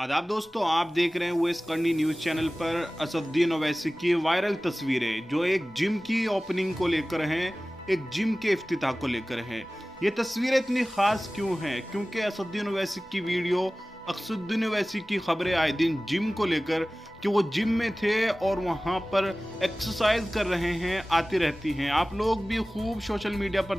आदाब दोस्तों, आप देख रहे हैं वेस्ट करनी न्यूज़ चैनल पर असदुद्दीन ओवैसी की वायरल तस्वीरें, जो एक जिम की ओपनिंग को लेकर हैं, एक जिम के इफ्तिताह को लेकर हैं। ये तस्वीरें इतनी खास क्यों हैं? क्योंकि असदुद्दीन ओवैसी की वीडियो, अक्सुद्दीन ओवैसी की खबरें आए दिन जिम को लेकर, कि वो जिम में थे और वहाँ पर एक्सरसाइज कर रहे हैं, आती रहती हैं। आप लोग भी खूब सोशल मीडिया पर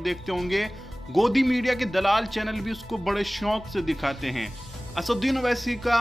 देखते होंगे। गोदी मीडिया के दलाल चैनल भी उसको बड़े शौक से दिखाते हैं। असुद्दीन अवैसी का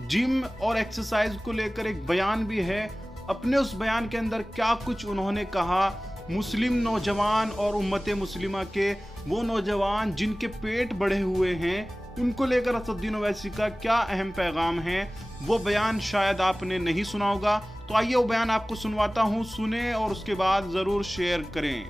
जिम और एक्सरसाइज को लेकर एक बयान भी है। अपने उस बयान के अंदर क्या कुछ उन्होंने कहा? मुस्लिम नौजवान और उम्मत मुस्लिमा के वो नौजवान जिनके पेट बढ़े हुए हैं, उनको लेकर असुद्दीन अवैसी का क्या अहम पैगाम है? वो बयान शायद आपने नहीं सुना होगा। तो आइए वो बयान आपको सुनवाता हूँ, सुने और उसके बाद ज़रूर शेयर करें।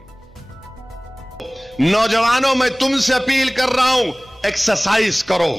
नौजवानों, मैं तुमसे अपील कर रहा हूँ, एक्सरसाइज करो।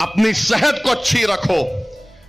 अपनी सेहत को अच्छी रखो।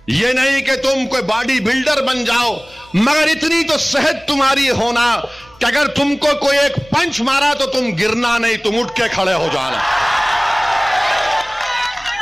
ये नहीं कि तुम कोई बॉडी बिल्डर बन जाओ, मगर इतनी तो सेहत तुम्हारी होना कि अगर तुमको कोई एक पंच मारा तो तुम गिरना नहीं, तुम उठ के खड़े हो जाना।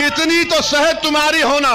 इतनी तो सेहत तुम्हारी होना,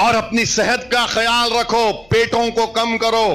और अपनी सेहत का ख्याल रखो, पेटों को कम करो।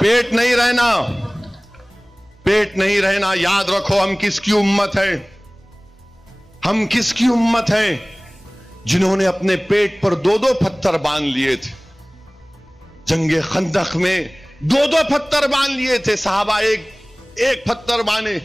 पेट नहीं रहना, पेट नहीं रहना, याद रखो, हम किसकी उम्मत है? हम किसकी उम्मत है? जिन्होंने अपने पेट पर दो दो पत्थर बाँध लिए थे। जंगे खंदक में दो दो पत्थर बाँध लिए थे। साहबा एक एक पत्थर बांधे।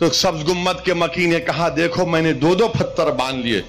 तो सब्ज गुम्मत के मकी ने कहा, देखो, मैंने दो दो पत्थर बाँध लिए।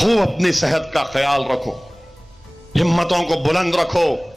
खूब अपनी सेहत का ख्याल रखो। हिम्मतों को बुलंद रखो।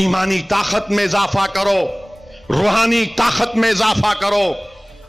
ईमानी ताकत में इजाफा करो। रूहानी ताकत में इजाफा करो।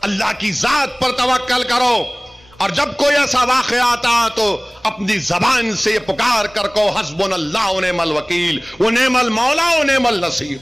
अल्लाह की जात पर तवक्कल करो। और जब कोई ऐसा वाक़ आता तो अपनी जबान से पुकार कर को हसबन अल्लाह मल वकील वो नेमल मौला नेमल नसीर।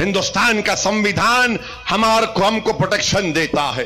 हिंदुस्तान का संविधान हमारे को हमको प्रोटेक्शन देता है।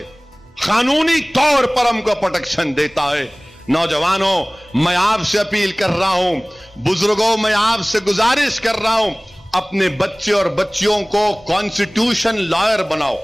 कानूनी तौर पर हमको प्रोटेक्शन देता है। नौजवानों, मैं आपसे अपील कर रहा हूँ, बुज़ुर्गों, मैं आपसे गुजारिश कर रहा हूँ, अपने बच्चे और बच्चियों को कॉन्स्टिट्यूशन लॉयर बनाओ।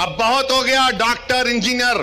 अब बहुत हो गया डॉक्टर इंजीनियर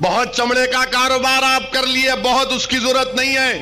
बहुत चमड़े का कारोबार आप कर लिए, बहुत उसकी ज़रूरत नहीं है।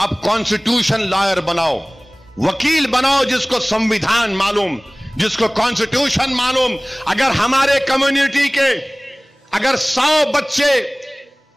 अब कॉन्स्टिट्यूशन लॉयर बनाओ, वकील बनाओ जिसको संविधान मालूम, जिसको कॉन्स्टिट्यूशन मालूम। अगर हमारे कम्युनिटी के, अगर सौ बच्चे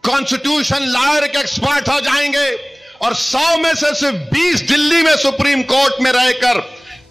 कॉन्स्टिट्यूशन लॉयर के एक्सपर्ट हो जाएँगे और सौ में से सिर्फ़ बीस दिल्ली में सुप्रीम कोर्ट में रहकर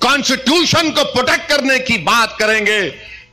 कॉन्स्टिट्यूशन को प्रोटेक्ट करने की बात करेंगे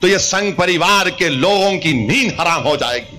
तो यह संघ परिवार के लोगों की नींद हराम हो जाएगी।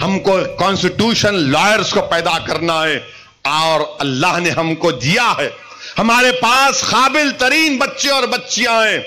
हमको कॉन्स्टिट्यूशन लॉयर्स को पैदा करना है, और अल्लाह ने हमको दिया है। हमारे पास काबिल तरीन बच्चे और बच्चियाँ हैं।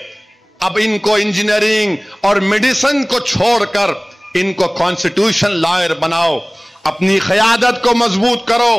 अब इनको इंजीनियरिंग और मेडिसिन को छोड़कर इनको कॉन्स्टिट्यूशन लॉयर बनाओ। अपनी क़यादत को मज़बूत करो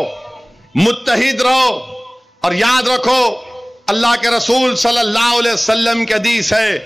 मुतहिद रहो, और याद रखो, अल्लाह के रसूल सल्लल्लाहु अलैहि वसल्लम के हदीस है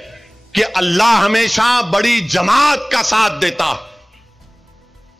कि अल्लाह हमेशा बड़ी जमात का साथ देता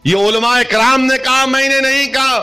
ये उलमा कराम ने कहा, मैंने नहीं कहा।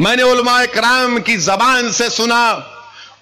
मैंने उलमा कराम की जबान से सुना,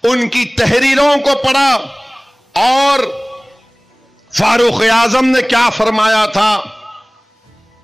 उनकी तहरीरों को पढ़ा, और फारूक आज़म ने क्या फरमाया था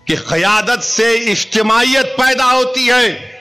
कि क़यादत से इज्तमाहीत पैदा होती है,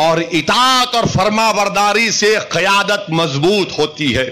और इतात और फरमा बरदारी से क्यादत मज़बूत होती है।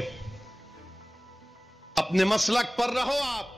अपने मसलक पर रहो आप।